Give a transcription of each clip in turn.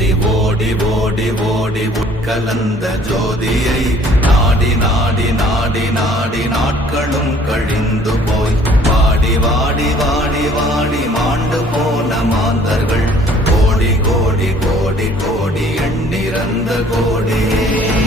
ஓடி ஓடி ஓடி ஓடி உட்கலந்த ஜோதியை நாடி நாடி நாடி நாடி நாட்களும் கழிந்து போய். வாடி வாடி வாடி வாடி மாண்டு போன மாந்தர்கள். கோடி கோடி கோடி கோடி எண்ணிறந்த கோடி.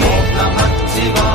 ஓம்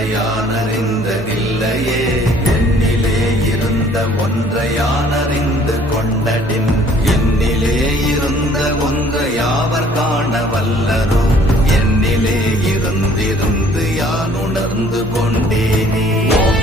ஒன்றை யான் என்னிலே இருந்த ஒன்றையானறிந்து கொண்டடின். என்னிலே இருந்த ஒன்றை யாவர் காண வல்லரோ என்னிலே இருந்திருந்து யான் உணர்ந்து கொண்டேனே. ஓம்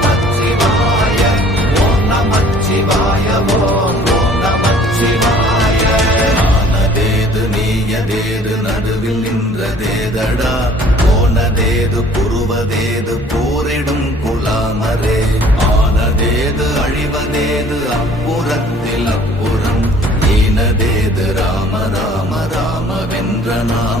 நடுவில் நின்றதேதடா? போனதேது புருவதேது போரிடும் குலாமரே. ஆனதேது அழிவதேது அப்புறத்தில் அப்புறம். ஈனதேது ராம ராம ராம வென்ற நாம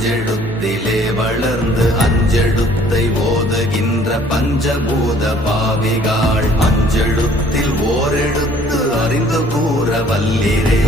அஞ்செழுத்திலே வளர்ந்து அஞ்செழுத்தை ஓதுகின்ற பஞ்சபூத பாவிகாள். அஞ்செழுத்தில் ஓரெழுத்து அறிந்து கூற வல்லிரே.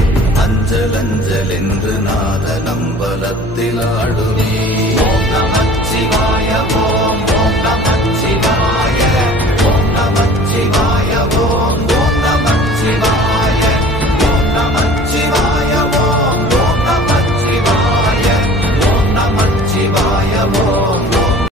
அஞ்சலஞ்சல் என்று நாத நம்பலத்தில் ஆடுவே